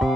กบ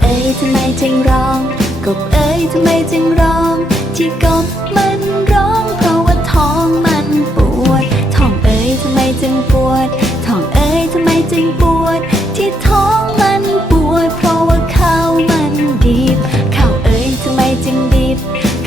เอ้ยทำไมจึงร้อง กบเอ้ยทำไมจึงร้อง ที่กบมันร้อง เพราะว่าท้องมันปวด ท้องเอ้ยทำไมจึงปวด ท้องเอ้ยทำไมจึงปวด ที่ท้องมันปวด เพราะว่าข้าวมันดิบข้าวเอ้ยทำไมจึงดิบ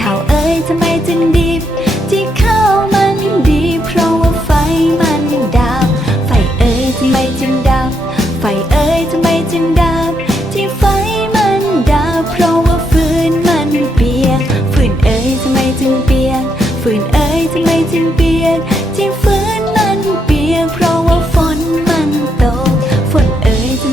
ข้าวเอ้ยทำ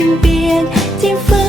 จึงเปียกที่ฟื้น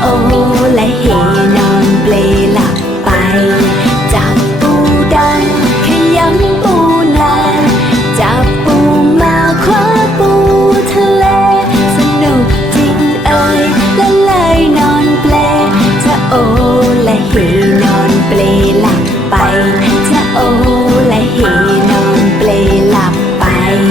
จะ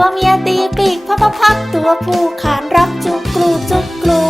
ตัวเมียตีปีกพับพับพับตัวผู้ขานรับจุกกรูจุกกรู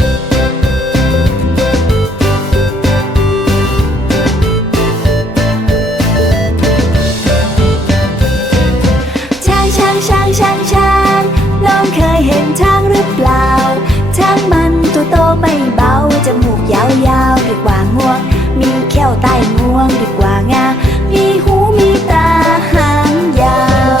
กว่างวง มีเขี้ยวใต้งวงดีกว่างา มีหูมีตาหางยาว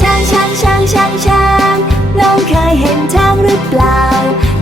ช้างช้างช้างช้างช้างน้องเคยเห็นช้างหรือเปล่า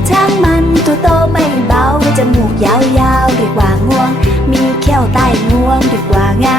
ช้างมันตัวโตไม่เบาจมูกยาวยาวดีกว่างวง มีเขี้ยวใต้งวงดีกว่างา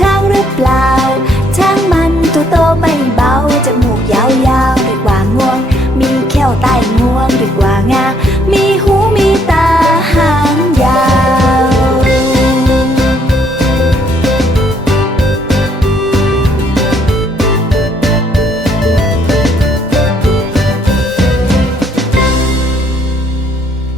ทางหรือเปล่า